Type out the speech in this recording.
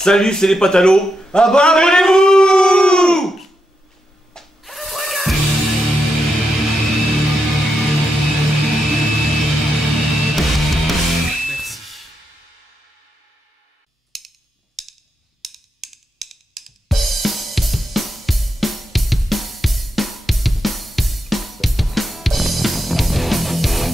Salut, c'est les patalos. Ah Abonnez-vous